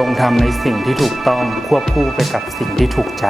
จงทำในสิ่งที่ถูกต้องควบคู่ไปกับสิ่งที่ถูกใจ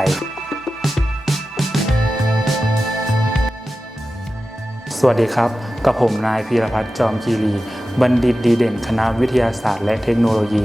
สวัสดีครับ กับผมนายพีรพัฒน์จอมคีรี บัณฑิตดีเด่นคณะวิทยาศาสตร์และเทคโนโลยี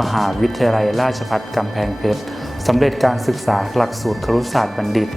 มหาวิทยาลัยราชภัฏกำแพงเพชรสำเร็จการศึกษาหลักสูตรครุศาสตร์บัณฑิต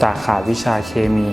สาขาวิชาเคมี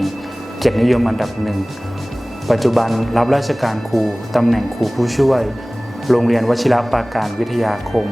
เกียรตินิยมอันดับหนึ่ง ปัจจุบันรับราชการครูตำแหน่งครูผู้ช่วย โรงเรียนวชิรปราการวิทยาคม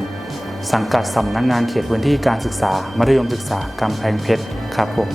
สังกัดสำนักงานเขตพื้นที่การศึกษา มัธยมศึกษากำแพงเพชรครับผม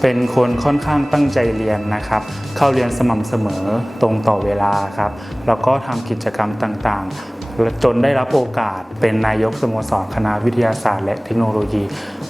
เป็นคนค่อนข้างตั้งใจเรียนนะครับ เข้าเรียนสม่ำเสมอตรงต่อเวลาครับ แล้วก็ทำกิจกรรมต่างๆ จนได้รับโอกาสเป็นนายกสโมสรคณะวิทยาศาสตร์และเทคโนโลยี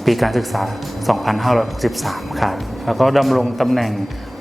ปีการศึกษา 2563 ครับ แล้วก็ดำรงตำแหน่ง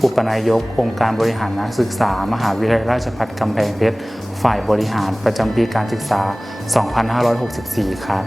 อุปนายกองค์การบริหารนักศึกษา มหาวิทยาลัยราชภัฏกำแพงเพชร ฝ่ายบริหารประจำปีการศึกษา 2564 ครับ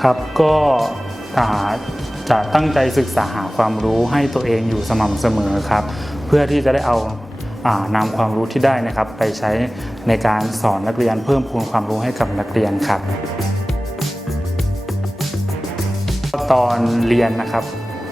ครับก็จะตั้งใจศึกษาหาความรู้ให้ตัวเองอยู่สม่ำเสมอครับ เพื่อที่จะได้เอา นำความรู้ที่ได้นะครับ ไปใช้ในการสอนนักเรียนเพิ่มพูนความรู้ให้กับนักเรียนครับ ตอนเรียนนะครับ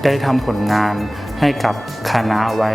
ได้ทำผลงานให้กับคณะไว้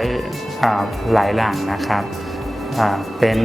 หลายหลังนะครับเป็น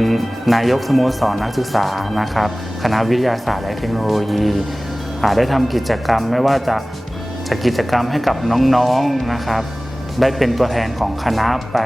นายกสโมสรนักศึกษานะครับ คณะวิทยาศาสตร์และเทคโนโลยีได้ทำกิจกรรมไม่ว่าจะจะกิจกรรมให้กับน้องๆนะครับ ได้เป็นตัวแทนของคณะไป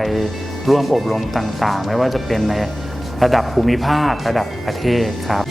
ร่วมอบรมต่างๆ ไม่ว่าจะเป็นในระดับภูมิภาค ระดับประเทศครับ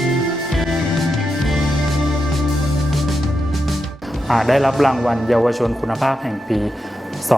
ได้รับรางวัลเยาวชนคุณภาพแห่งปี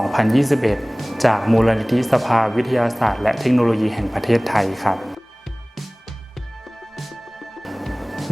2021 จากมูลนิธิสภาวิทยาศาสตร์ และเทคโนโลยีแห่งประเทศไทยครับ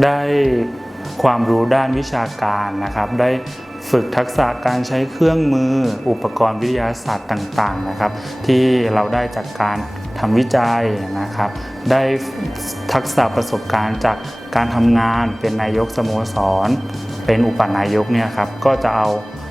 ได้ความรู้ด้านวิชาการนะครับ ได้ ฝึกทักษะการใช้เครื่องมือ อุปกรณ์วิทยาศาสตร์ต่างๆนะครับ ที่เราได้จากการทำวิจัยนะครับ ได้ทักษะประสบการณ์จากการทำงานเป็นนายกสโมสร เป็นอุปนายกเนี่ยครับก็จะเอา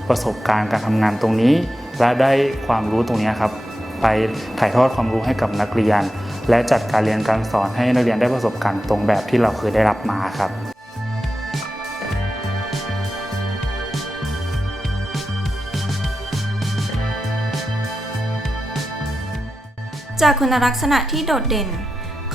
ประสบการณ์การทำงานตรงนี้ และได้ความรู้ตรงนี้ครับไปถ่ายทอดความรู้ให้กับนักเรียน และจัดการเรียนการสอนให้นักเรียนได้ประสบการณ์ตรงแบบที่เราเคยได้รับมาครับ จากคุณลักษณะที่โดดเด่น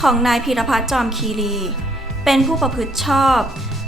ของนายพีรพัฒน์จอมคีรี เป็นผู้ประพฤติชอบ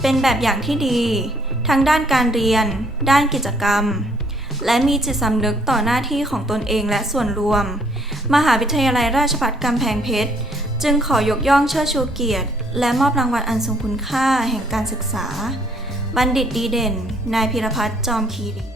เป็นแบบอย่างที่ดี ทั้งด้านการเรียน ด้านกิจกรรม และมีจิตสำนึกต่อหน้าที่ของตนเองและส่วนรวม มหาวิทยาลัยราชภัฏกำแพงเพชร จึงขอยกย่องเชิดชูเกียรติ และมอบรางวัลอันทรงคุณค่าแห่งการศึกษา บัณฑิตดีเด่น นายพีรพัฒน์จอมคีรี